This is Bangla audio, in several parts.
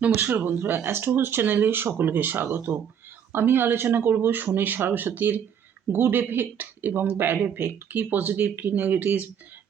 নমস্কার বন্ধুরা অ্যাস্ট্রোহাউস চ্যানেলে সকলকে স্বাগত। আমি আলোচনা করব শনি সরস্বতীর গুড এফেক্ট এবং ব্যাড এফেক্ট কী পজিটিভ কী নেগেটিভ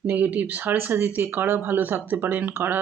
নেগেটিভ সাড়ে সাতিতে কারা ভালো থাকতে পারেন, কারা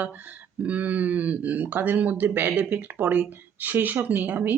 কাদের মধ্যে ব্যাড এফেক্ট পড়ে, সেই সব নিয়ে আমি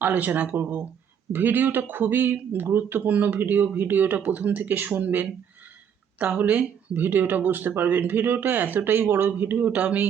আলোচনা করব। ভিডিওটা খুবই গুরুত্বপূর্ণ ভিডিও, ভিডিওটা প্রথম থেকে শুনবেন, তাহলে ভিডিওটা বুঝতে পারবেন। ভিডিওটা এতটাই বড়, ভিডিওটা আমি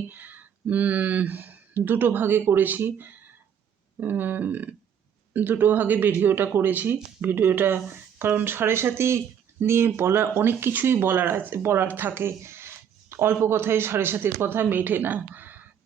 দুটো ভাগে করেছি। দুটো ভাগে ভিডিওটা করেছি। ভিডিওটা কারণ সাড়ে সাথে নিয়ে বলার, অনেক কিছুই বলার আছে বলার থাকে। অল্প কথায় সাড়ে সাতের কথা মেটে না।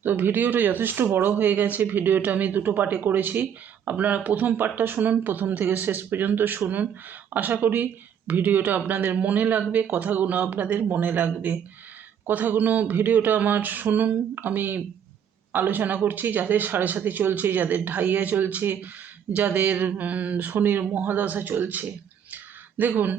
তো ভিডিওটা যথেষ্ট বড় হয়ে গেছে। ভিডিওটা আমি দুটো পার্টে করেছি। আপনারা প্রথম পার্টটা শুনুন, প্রথম থেকে শেষ পর্যন্ত শুনুন। আশা করি ভিডিওটা আপনাদের মনে লাগবে, কথাগুলো আপনাদের মনে লাগবে। কথাগুলো, ভিডিওটা আমার শুনুন। আমি আলোচনা করছি, যাদের সাড়ে সাথে চলছে, যাদের ঢাইয়া চলছে, যাদের শনির মহাদশা চলছে। দেখুন,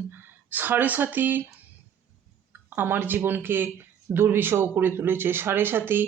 সাড়ে সাতি আমার জীবনকে দুর্বিষহ করে তুলেছে। সাড়ে সাতি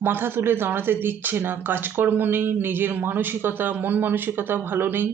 মাথা তুলে দাঁড়াতে দিচ্ছে না। কাজকর্ম নেই, নিজের মানসিকতা, মন মানসিকতা ভালো নেই।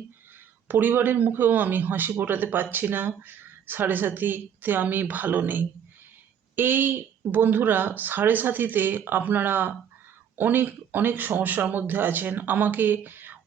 পরিবারের মুখেও আমি হাসি ফোটাতে পারছি না। সাড়ে সাতিতে আমি ভালো নেই। এই বন্ধুরা, সাড়ে সাতিতে আপনারা অনেক অনেক সমস্যার মধ্যে আছেন। আমাকে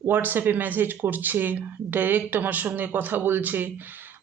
হোয়াটসঅ্যাপে মেসেজ করছে ডাইরেক্ট আমার সঙ্গে কথা বলছে,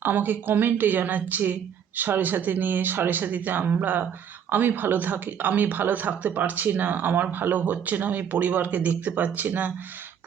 আমাকে কমেন্টে জানাচ্ছে, সাড়ে সাথে নিয়ে, সাড়ে সাথীতে আমরা, আমি ভালো থাকি, আমি ভালো থাকতে পারছি না, আমার ভালো হচ্ছে না, আমি পরিবারকে দেখতে পাচ্ছি না,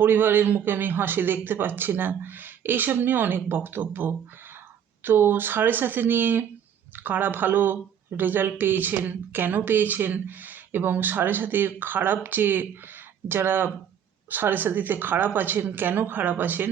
পরিবারের মুখে আমি হাসি দেখতে পাচ্ছি না, এইসব নিয়ে অনেক বক্তব্য। তো সাড়ে সাথে নিয়ে কারা ভালো রেজাল্ট পেয়েছেন, কেন পেয়েছেন এবং সাড়ে সাথীর খারাপ যে যারা সাড়ে সাথীতে খারাপ আছেন, কেন খারাপ আছেন,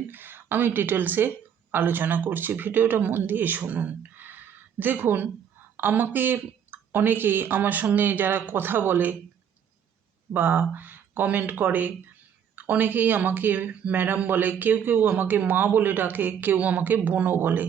আমি ডিটেলসে আলোচনা করছি। ভিডিওটা মন দিয়ে শুনুন। দেখুন, আমাকে অনেকেই আমার সঙ্গে যারা কথা বলে বা কমেন্ট করে, অনেকেই আমাকে ম্যাডাম বলে, কেউ কেউ আমাকে মা বলে ডাকে, কেউ আমাকে বোনও বলে।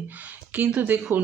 কিন্তু দেখুন,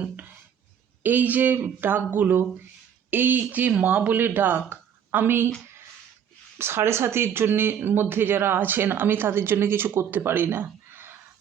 এই যে ডাকগুলো, এই যে মা বলে ডাক আমি সাড়ে সাতির জন্যে মধ্যে যারা আছেন, আমি তাদের জন্য কিছু করতে পারি না।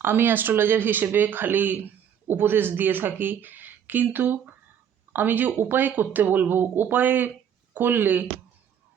আমি অ্যাস্ট্রোলজার হিসেবে খালি উপদেশ দিয়ে থাকি। কিন্তু আমি যে উপায় করতে বলব, উপায় করলে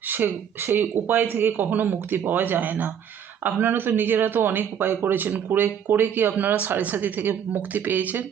সে, সেই উপায় থেকে কখনো মুক্তি পাওয়া যায় না। আপনারা তো নিজেরা তো অনেক উপায় করেছেন, করে করে কি আপনারা সাড়ে সাতি থেকে মুক্তি পেয়েছেন?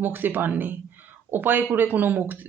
মুক্তি পাননি। উপায় করে কোনো মুক্তি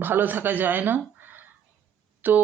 ভালো থাকা যায় না। তো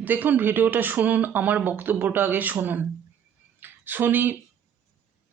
দেখুন, ভিডিওটা শুনুন, আমার বক্তব্যটা আগে শুনুন। শনি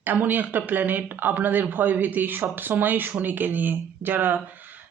এমনই একটা প্ল্যানেট আপনাদের ভয়ভীতি সবসময় শনিকে নিয়ে। যারা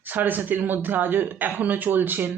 সাড়ে সাতির মধ্যে আজও এখনও চলছেন,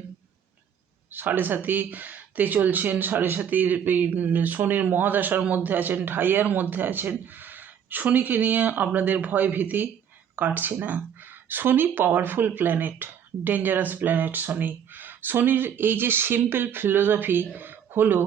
সাড়ে সাতিতে চলছেন, সাড়ে সাতির এই শনির মহাদশার মধ্যে আছেন, ঢাইয়ার মধ্যে আছেন, শনিকে নিয়ে আপনাদের ভয় ভীতি কাটছে না। Shani powerful planet dangerous planet Shani শনির এই যে সিম্পল ফিলোসফি হলো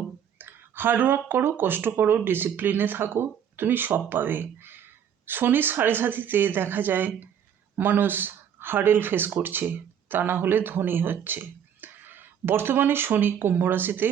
হার্ডওয়ার্ক করো, কষ্ট করো ডিসিপ্লিনে থাকো, তুমি সব পাবে। শনির সাড়ে সাথীতে দেখা যায়, মানুষ হার্ডেল ফেস করছে, তা না হলে ধনী হচ্ছে। বর্তমানে শনি কুম্ভ রাশিতে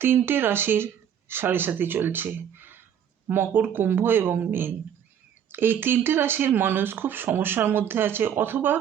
তিনটে রাশির সাড়ে সাথী চলছে, মকর, কুম্ভ এবং মীন। এই তিনটে রাশির মানুষ খুব সমস্যার মধ্যে আছে, অথবা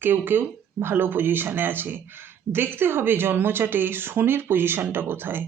কেউ কেউ ভালো পজিশানে আছে। দেখতে হবে জন্মচাটে শনির পজিশানটা কোথায়।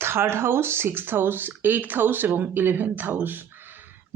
Third house six house eight house এবং ইলেভেন্থ হাউস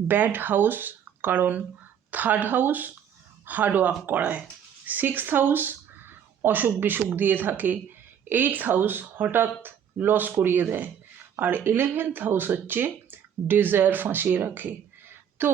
ব্যাড হাউস কারণ থার্ড হাউস হার্ড ওয়ার্ক করায়। সিক্স হাউস অসুখ বিসুখ দিয়ে থাকে। এইট হাউস হঠাৎ লস করিয়ে দেয়। আর ইলেভেন্থ হাউস হচ্ছে ডিজায়ার ফাঁসিয়ে রাখে। তো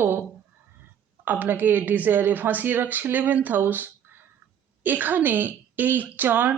আপনাকে ডিজায়ারে ফাঁসিয়ে রাখছে ইলেভেন্থ হাউস এখানে এই চার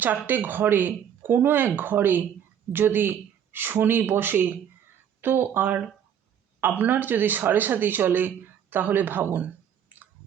চারটে ঘরে, কোনো এক ঘরে যদি শনি বসে, তো আর আপনার যদি সাড়ে সাথে চলে, তাহলে ভাবুন,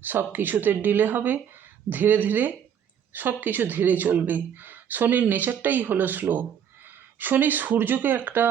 সব কিছুতে ডিলে হবে, ধীরে ধীরে সব কিছু ধীরে চলবে। শনির নেচারটাই হলো স্লো শনি সূর্যকে একটা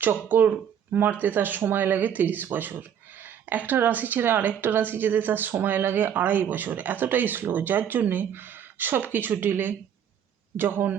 চক্কর মারতে তার সময় লাগে তিরিশ বছর। একটা রাশি ছেড়ে আরেকটা রাশি যেতে তার সময় লাগে আড়াই বছর। এতটাই স্লো যার জন্যে সব কিছু ডিলে যখন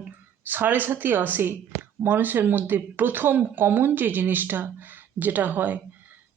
সাড়ে সাতই আসে, মানুষের মধ্যে প্রথম কমন যে জিনিসটা, যেটা হয়,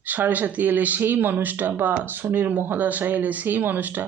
সাড়ে সাতি এলে সেই মানুষটা বা শনির মহাদশা এলে সেই মানুষটা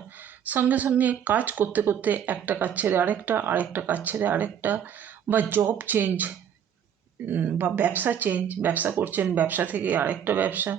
সঙ্গে সঙ্গে কাজ করতে করতে একটা কাজ ছেড়ে আরেকটা আরেকটা কাজ ছেড়ে আরেকটা বা জব চেঞ্জ বা ব্যবসা চেঞ্জ ব্যবসা করছেন, ব্যবসা থেকে আরেকটা ব্যবসা।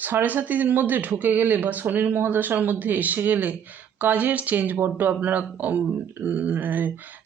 সাড়ে সাতির মধ্যে ঢুকে গেলে বা শনির মহাদশার মধ্যে এসে গেলে কাজের চেঞ্জ বড্ড আপনারা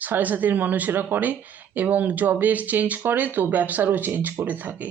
সাড়ে সাতির মানুষেরা করে এবং জবের চেঞ্জ করে তো ব্যবসারও চেঞ্জ করে থাকে।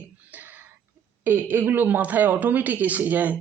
এগুলো মাথায় অটোমেটিক এসে যায়।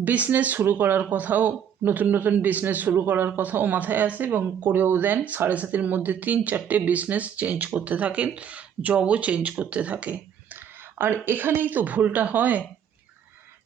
বিজনেস শুরু করার কথাও, নতুন নতুন বিজনেস শুরু করার কথাও মাথায় আসে এবং করেও দেন। সাড়ে সাতের মধ্যে তিন চারটে বিজনেস চেঞ্জ করতে থাকেন জবও চেঞ্জ করতে থাকে। আর এখানেই তো ভুলটা হয়।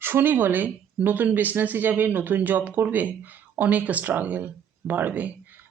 শনি বলে, নতুন বিজনেসে যাবে, নতুন জব করবে, অনেক স্ট্রাগল বাড়বে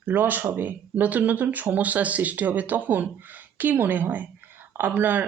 লস হবে, নতুন নতুন সমস্যার সৃষ্টি হবে। তখন কি মনে হয়? আপনার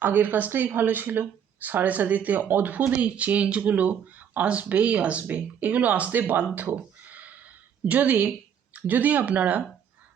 আগের কাজটাই ভালো ছিল। সাড়ে সাতিতে অদ্ভুত এই চেঞ্জগুলো আসবেই আসবে, এগুলো আসতে বাধ্য। যদি যদি আপনারা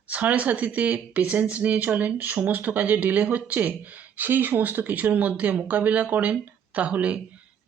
সাড়ে সাতিতে পেশেন্স নিয়ে চলেন, সমস্ত কাজে ডিলে হচ্ছে, সেই সমস্ত কিছুর মধ্যে মোকাবিলা করেন, তাহলে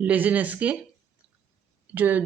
লেজিনেসকে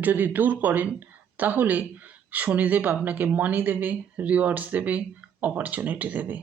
যদি দূর করেন, তাহলে শনিদেব আপনাকে মানি দেবে রিওয়ার্ডস দেবে অপরচুনিটি দেবে।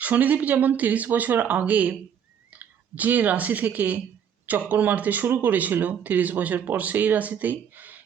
শনিদেব যেমন তিরিশ বছর আগে যে রাশি থেকে চক্কর মারতে শুরু করেছিল, তিরিশ বছর পর সেই রাশিতেই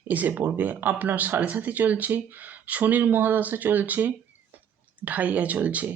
এসে পড়বে। আপনার সাড়ে সাথে চলছে, শনির মহাদশা চলছে, ঢাইয়া চলছে।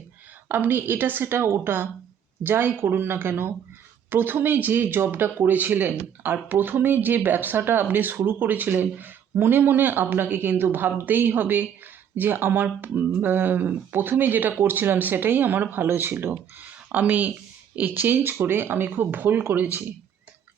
আপনি এটা, সেটা, ওটা যাই করুন না কেন প্রথমে যে জবটা করেছিলেন আর প্রথমে যে ব্যবসাটা আপনি শুরু করেছিলেন, মনে মনে আপনাকে কিন্তু ভাবতেই হবে যে আমার প্রথমে যেটা করছিলাম সেটাই আমার ভালো ছিল। আমি এই চেঞ্জ করে আমি খুব ভুল করেছি।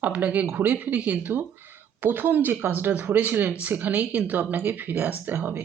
আপনাকে ঘুরে ফিরে কিন্তু প্রথম যে কাজটা ধরেছিলেন সেখানেই কিন্তু আপনাকে ফিরে আসতে হবে।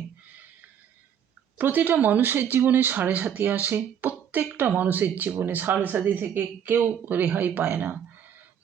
প্রতিটা মানুষের জীবনে সাড়ে সাথী আসে প্রত্যেকটা মানুষের জীবনে সাড়ে সাথী থেকে কেউ রেহাই পায় না।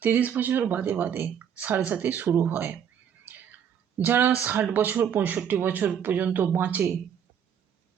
তিরিশ বছর বাদে বাদে সাড়ে সাথী শুরু হয়। যারা ষাট বছর, পঁয়ষট্টি বছর পর্যন্ত বাঁচে,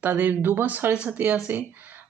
তাদের দুবার সাড়ে সাথী আসে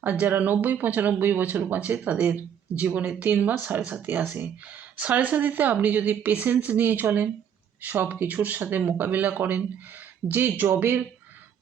আর যারা নব্বই, পঁচানব্বই বছর বাঁচে, তাদের জীবনে তিনবার সাড়ে সাথী আসে। সাড়ে সাথীতে আপনি যদি পেশেন্স নিয়ে চলেন সব কিছুর সাথে মোকাবিলা করেন, যে জবের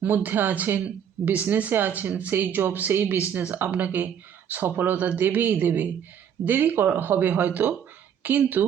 মধ্যে আছেন বিজনেসে আছেন, সেই জব সেই বিজনেস আপনাকে সফলতা দেবেই দেবে। দেরি হবে হয়তো, কিন্তু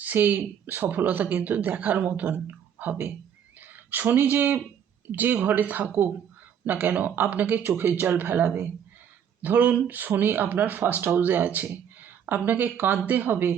সেই সফলতা কিন্তু দেখার মতন হবে। শনি যে যে ঘরে থাকুক না কেন, আপনাকে চোখের জল ফেলাবে। ধরুন শনি আপনার ফার্স্ট হাউসে আছে, আপনাকে কাঁদতে হবে।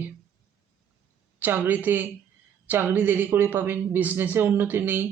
চাকরিতে, চাকরি দেরি করে পাবেন বিজনেসে উন্নতি নেই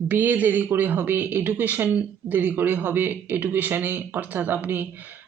বিয়ে দেরি করে হবে এডুকেশন দেরি করে হবে এডুকেশানে অর্থাৎ আপনি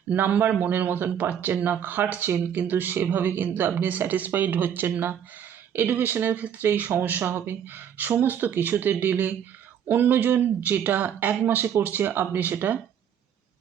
নাম্বার মনের মতন পাচ্ছেন না, খাটছেন, কিন্তু সেভাবে কিন্তু আপনি স্যাটিসফাইড হচ্ছেন না। এডুকেশনের ক্ষেত্রে এই সমস্যা হবে। সমস্ত কিছুতে ডিলে অন্যজন যেটা এক মাসে করছে, আপনি সেটা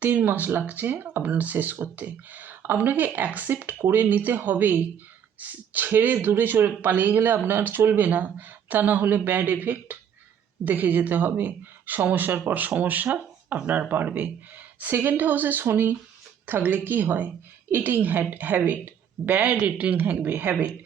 তিন মাস লাগছে আপনার শেষ করতে। আপনাকে অ্যাকসেপ্ট করে নিতে হবেই ছেড়ে দূরে চলে, পালিয়ে গেলে আপনার চলবে না। তা না হলে ব্যাড এফেক্ট দেখে যেতে হবে। সমস্যার পর সমস্যা আপনার পারবে সেকেন্ড হাউসে শনি থাকলে কি হয়? Eating habit bad eating habit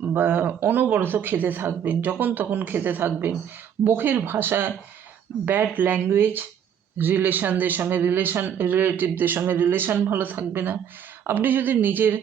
বা অনবরত খেতে থাকবেন, যখন তখন খেতে থাকবেন। মুখের ভাষা ব্যাড ল্যাঙ্গুয়েজ রিলেশনদের সঙ্গে রিলেশন রিলেটিভদের সঙ্গে রিলেশন ভালো থাকবে না। আপনি যদি নিজের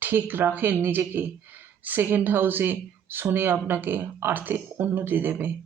ঠিক রাখেন নিজেকে সেকেন্ড হাউসে শনি আপনাকে আর্থিক উন্নতি দেবে।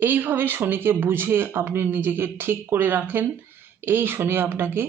এইভাবে শনিকে বুঝে আপনি নিজেকে ঠিক করে রাখেন, এই শনি আপনাকে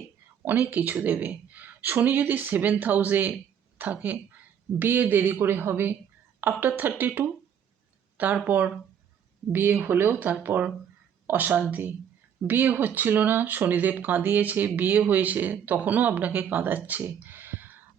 অনেক কিছু দেবে। শনি যদি সেভেন্থ হাউসে থাকে, বিয়ে দেরি করে হবে আফটার থার্টি টু তারপর বিয়ে হলেও তারপর অশান্তি। বিয়ে হচ্ছিল না, শনিদেব কাঁদিয়েছে, বিয়ে হয়েছে, তখনও আপনাকে কাঁদাচ্ছে।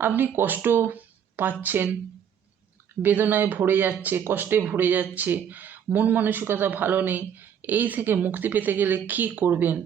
আপনি কষ্ট পাচ্ছেন, বেদনায় ভরে যাচ্ছে, কষ্টে ভরে যাচ্ছে মন মানসিকতা ভালো নেই, এই থেকে মুক্তি পেতে গেলে কি করবেন?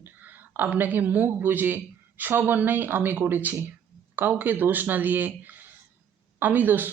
আপনাকে মুখ বুঝে সব অন্যায় আমি করেছি। কাউকে দোষ না দিয়ে আমি দোষ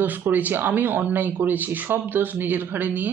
দোষ করেছি, আমি অন্যায় করেছি, সব দোষ নিজের ঘাড়ে নিয়ে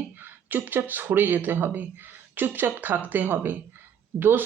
চুপচাপ সরে যেতে হবে, চুপচাপ থাকতে হবে। দোষ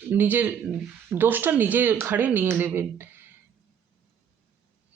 নিজের, দোষটা নিজের ঘাড়ে নিয়ে নেবেন।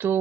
তো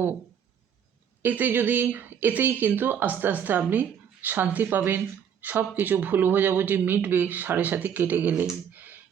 এতে যদি, এতেই কিন্তু আস্তে আস্তে আপনি শান্তি পাবেন। সব কিছু ভুল বোঝাবুঝি মিটবে সাড়ে সাথে কেটে গেলেই।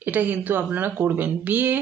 এটা কিন্তু আপনারা করবেন। বিয়ে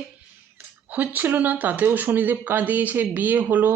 হচ্ছিল না, তাতেও শনিদেব কাঁদিয়েছে। বিয়ে হলো,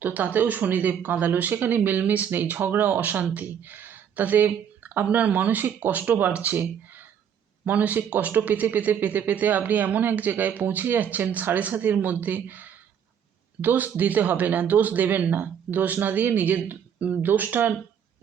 তো তাতেও শনিদেব কাঁদালো। সেখানে মিলমিশ নেই, ঝগড়া, অশান্তি। তাতে আপনার মানসিক কষ্ট বাড়ছে। মানসিক কষ্ট পেতে পেতে পেতে পেতে আপনি এমন এক জায়গায় পৌঁছে যাচ্ছেন, সাড়ে সাতের মধ্যে দোষ দিতে হবে না, দোষ দেবেন না। দোষ না দিয়ে নিজের দোষটা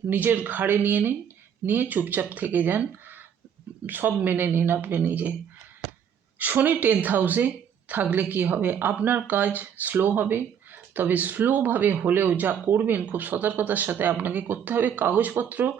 নিজের ঘাড়ে নিয়ে নিন, নিয়ে চুপচাপ থেকে যান। সব মেনে নিন আপনি নিজে। শনি টেন্থ হাউসে থাকলে কি হবে? আপনার কাজ স্লো হবে। তবে স্লোভাবে হলেও যা করবেন, খুব সতর্কতার সাথে আপনাকে করতে হবে। কাগজপত্র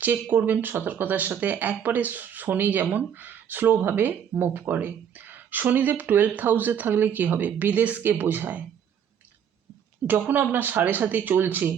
চেক করবেন, সতর্কতার সাথে। একবারে শনি যেমন স্লোভাবে মুভ করে। শনিদেব টুয়েলভ হাউসে থাকলে কি হবে? বিদেশকে বোঝায়। যখন আপনার সাড়ে সাথে চলছে,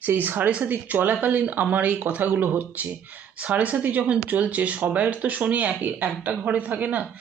সেই সাড়ে সাথে চলাকালীন আমার এই কথাগুলো হচ্ছে। সাড়ে সাথে যখন চলছে, সবাইয়ের তো শনি একই একটা ঘরে থাকে না।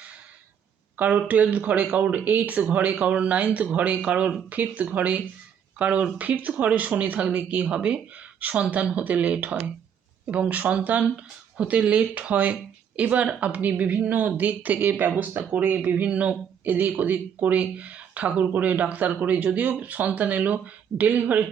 কারোর টুয়েলভ ঘরে, কারোর এইটথ ঘরে, কারোর নাইনথ ঘরে, কারোর ফিফথ ঘরে, কারোর ফিফথ ঘরে শনি থাকলে কি হবে? সন্তান হতে লেট হয়। এবং সন্তান হতে লেট হয়, এবার আপনি বিভিন্ন দিক থেকে ব্যবস্থা করে, বিভিন্ন এদিক ওদিক করে ঠাকুর করে, ডাক্তার করে, যদিও সন্তান এলো ডেলিভারি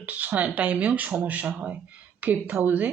টাইমেও সমস্যা হয়। ফিফথ হাউসে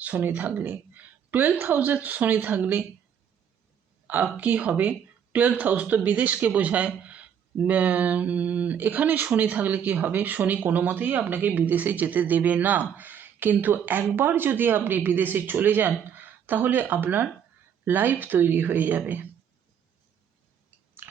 শনি থাকলে। টুয়েলভ হাউসে শনি থাকলে কি হবে? টুয়েলভ হাউস তো বিদেশকে বোঝায়। এখানে শনি থাকলে কি হবে? শনি কোনো মতেই আপনাকে বিদেশে যেতে দেবে না। কিন্তু একবার যদি আপনি বিদেশে চলে যান, তাহলে আপনার লাইফ তৈরি হয়ে যাবে।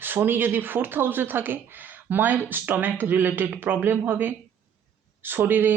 শনি যদি ফোর্থ হাউসে থাকে মায়ের স্টম্যাক রিলেটেড প্রবলেম হবে, শরীরে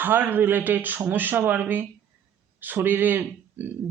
হার্ট রিলেটেড সমস্যা বাড়বে, শরীরে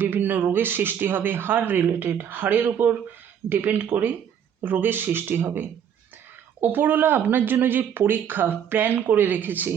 বিভিন্ন রোগের সৃষ্টি হবে হার্ট রিলেটেড হাড়ের উপর ডিপেন্ড করে রোগের সৃষ্টি হবে। ওপরওয়ালা আপনার জন্য যে পরীক্ষা প্ল্যান করে রেখেছে,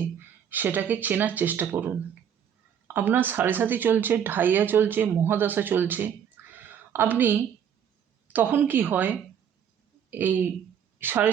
সেটাকে চেনার চেষ্টা করুন। আপনার সাড়ে সাথে চলছে, ঢাইয়া চলছে, মহাদশা চলছে। আপনি তখন কি হয় এই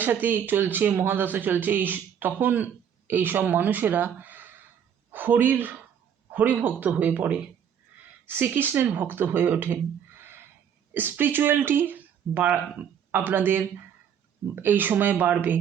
সাথে চলছে মহাদশা চলছে, এই তখন এই সব মানুষেরা হরির, হরিভক্ত হয়ে পড়ে, শ্রীকৃষ্ণের ভক্ত হয়ে ওঠেন। স্পিরিচুয়ালিটি আপনাদের এই সময় বাড়বে।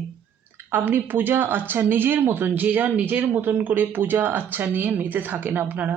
আপনি পূজা আচ্ছা নিজের মতন, যে যার নিজের মতন করে পূজা আচ্ছা নিয়ে মেতে থাকেন আপনারা,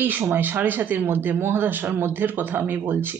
এই সময় সাড়ে সাতের মধ্যে মহাদশার মধ্যের কথা আমি বলছি।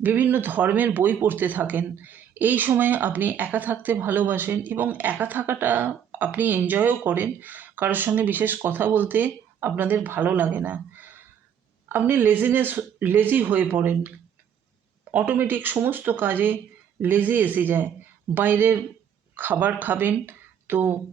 বিভিন্ন ধর্মের বই পড়তে থাকেন এই সময়ে আপনি একা থাকতে ভালোবাসেন এবং একা থাকাটা আপনি এনজয়ও করেন। কারোর সঙ্গে বিশেষ কথা বলতে আপনাদের ভালো লাগে না। আপনি লেজিনেস লেজি হয়ে পড়েন। অটোমেটিক সমস্ত কাজে লেজি এসে যায়। বাইরের খাবার খাবেন তো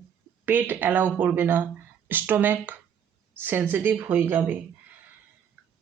পেট অ্যালাউ করবে না স্টম্যাক সেন্সিটিভ হয়ে যাবে।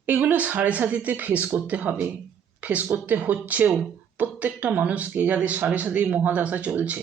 এগুলো সাড়ে সাতিতে ফেস করতে হবে। ফেস করতে হচ্ছেও। প্রত্যেকটা মানুষকে যাদের সাড়ে সাথেই মহাদশা চলছে,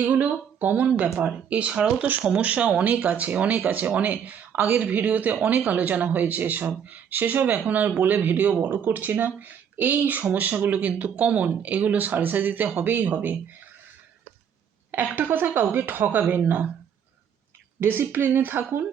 এগুলো কমন ব্যাপার। এছাড়াও তো সমস্যা অনেক আছে অনেক আছে, অনেক। আগের ভিডিওতে অনেক আলোচনা হয়েছে এসব। সেসব এখন আর বলে ভিডিও বড় করছি না। এই সমস্যাগুলো কিন্তু কমন এগুলো সাড়ে সাতিতে হবেই হবে। একটা কথা কাউকে ঠকাবেন না। ডিসিপ্লিনে থাকুন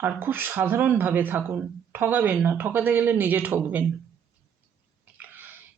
আর খুব সাধারণভাবে থাকুন। ঠকাবেন না, ঠকাতে গেলে নিজে ঠকবেন।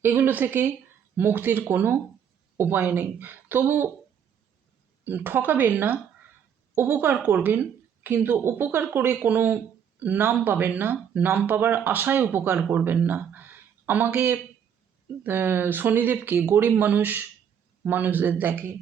এগুলো থেকে মুক্তির কোনো উপায় নেই। তবু ঠকাবেন না, উপকার করবেন, কিন্তু উপকার করে কোনো নাম পাবেন না, নাম পাবার আশায় উপকার করবেন না। আমাকে শনিদেবকে গরিব মানুষ, মানুষদের দেখে।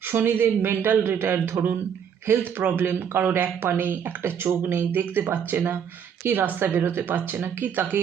শনিদেব মেন্টাল রিটায়ার ধরুন হেলথ প্রবলেম কারোর এক পা নেই, একটা চোখ নেই, দেখতে পাচ্ছে না, কি রাস্তা বেরোতে পারছে না, কি তাকে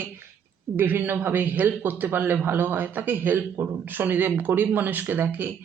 বিভিন্নভাবে হেল্প করতে পারলে ভালো হয়, তাকে হেল্প করুন। শনিদেব গরিব মানুষকে দেখে,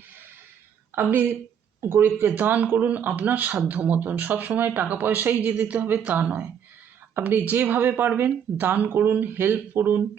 আপনি গরিবকে দান করুন আপনার সাধ্য মতন। সবসময় টাকা পয়সাই যে দিতে হবে তা নয়। আপনি যেভাবে পারবেন দান করুন হেল্প করুন।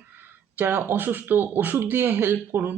যারা অসুস্থ, ওষুধ দিয়ে হেল্প করুন।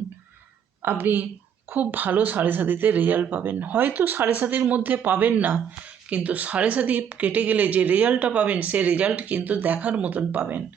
আপনি খুব ভালো সাড়ে সাতিতে রেজাল্ট পাবেন। হয়তো সাড়ে সাতির মধ্যে পাবেন না, কিন্তু সাড়ে সাতি কেটে গেলে যে রেজাল্টটা পাবেন, সে রেজাল্ট কিন্তু দেখার মতন পাবেন।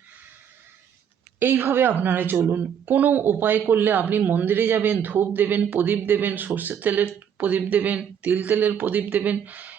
এইভাবে আপনারা চলুন। কোনো উপায় করলে আপনি মন্দিরে যাবেন, ধূপ দেবেন, প্রদীপ দেবেন, সর্ষের তেলের প্রদীপ দেবেন, তিল তেলের প্রদীপ দেবেন,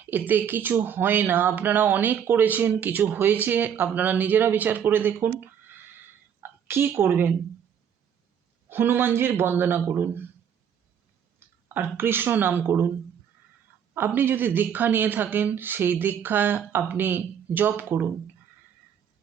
এতে কিছু হয় না। আপনারা অনেক করেছেন, কিছু হয়েছে, আপনারা নিজেরা বিচার করে দেখুন। কি করবেন? হনুমানজির বন্দনা করুন আর কৃষ্ণ নাম করুন। আপনি যদি দীক্ষা নিয়ে থাকেন, সেই দীক্ষা আপনি জপ করুন।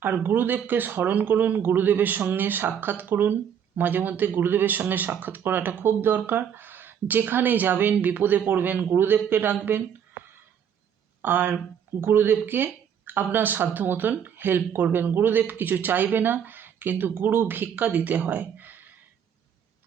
আর গুরুদেবকে স্মরণ করুন, গুরুদেবের সঙ্গে সাক্ষাৎ করুন। মাঝে মধ্যে গুরুদেবের সঙ্গে সাক্ষাৎ করাটা খুব দরকার। যেখানে যাবেন, বিপদে পড়বেন, গুরুদেবকে ডাকবেন আর গুরুদেবকে আপনার সাধ্য মতন হেল্প করবেন। গুরুদেব কিছু চাইবে না, কিন্তু গুরু ভিক্ষা দিতে হয়।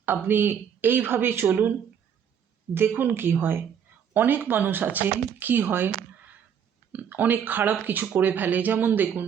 আপনি এইভাবে চলুন, দেখুন কি হয়। অনেক মানুষ আছে কি হয়, অনেক খারাপ কিছু করে ফেলে। যেমন দেখুন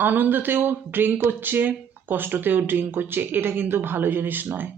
আনন্দতেও ড্রিঙ্ক করছে, কষ্টতেও ড্রিঙ্ক করছে, এটা কিন্তু ভালো জিনিস নয়।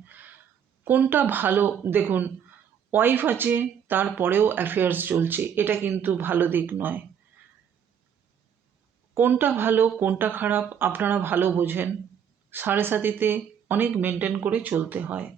কোনটা ভালো? দেখুন ওয়াইফ আছে, তারপরেও অ্যাফেয়ার্স চলছে, এটা কিন্তু ভালো দিক নয়। কোনটা ভালো, কোনটা খারাপ, আপনারা ভালো বোঝেন। সাড়ে সাতিতে অনেক মেনটেন করে চলতে হয়।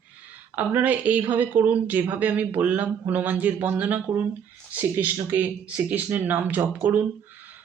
আপনারা এইভাবে করুন, যেভাবে আমি বললাম, হনুমানজির বন্দনা করুন, শ্রীকৃষ্ণকে, শ্রীকৃষ্ণের নাম জপ করুন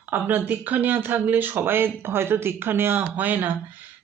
আপনার দীক্ষা নেওয়া থাকলে সবাই হয়তো দীক্ষা নেওয়া হয় না।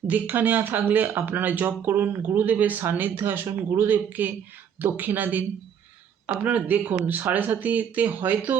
দীক্ষা নেওয়া থাকলে আপনারা জপ করুন, গুরুদেবের সান্নিধ্যে আসুন, গুরুদেবকে দক্ষিণা দিন। আপনারা দেখুন, সাড়ে সাতিতে হয়তো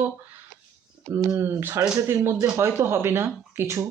সাড়ে সাতির মধ্যে হয়তো হবে না কিছু।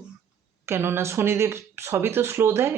কেননা শনিদেব সবই তো স্লো দেয়,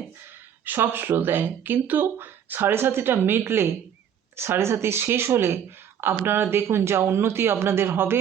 সব স্লো দেয়। কিন্তু সাড়ে সাতিটা মিটলে, সাড়ে সাতি শেষ হলে আপনারা দেখুন যা উন্নতি আপনাদের হবে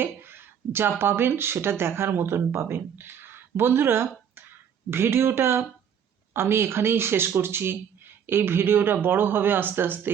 যা পাবেন সেটা দেখার মতন পাবেন। বন্ধুরা, ভিডিওটা আমি এখানেই শেষ করছি। এই ভিডিওটা বড় হবে আস্তে আস্তে।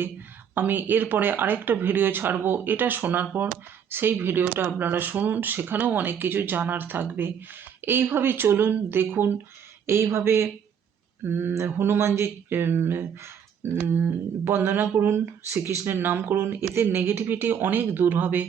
আমি এরপরে আরেকটা ভিডিও ছাড়ব, এটা শোনার পর সেই ভিডিওটা আপনারা শুনুন, সেখানেও অনেক কিছু জানার থাকবে। এইভাবে চলুন, দেখুন, এইভাবে হনুমানজি বন্দনা করুন, শ্রীকৃষ্ণের নাম করুন, এতে নেগেটিভিটি অনেক দূর হবে।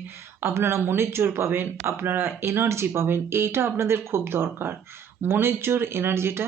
আপনারা মনের জোর পাবেন, আপনারা এনার্জি পাবেন, এইটা আপনাদের খুব দরকার। মনের জোর এনার্জিটা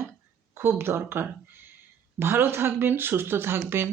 খুব দরকার। ভালো থাকবেন, সুস্থ থাকবেন।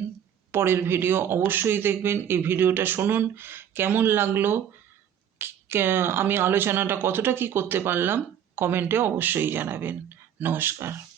পরের ভিডিও অবশ্যই দেখবেন। এই ভিডিওটা শুনুন, কেমন লাগল আমি আলোচনাটা কতটা কি করতে পারলাম কমেন্টে অবশ্যই জানাবেন। নমস্কার।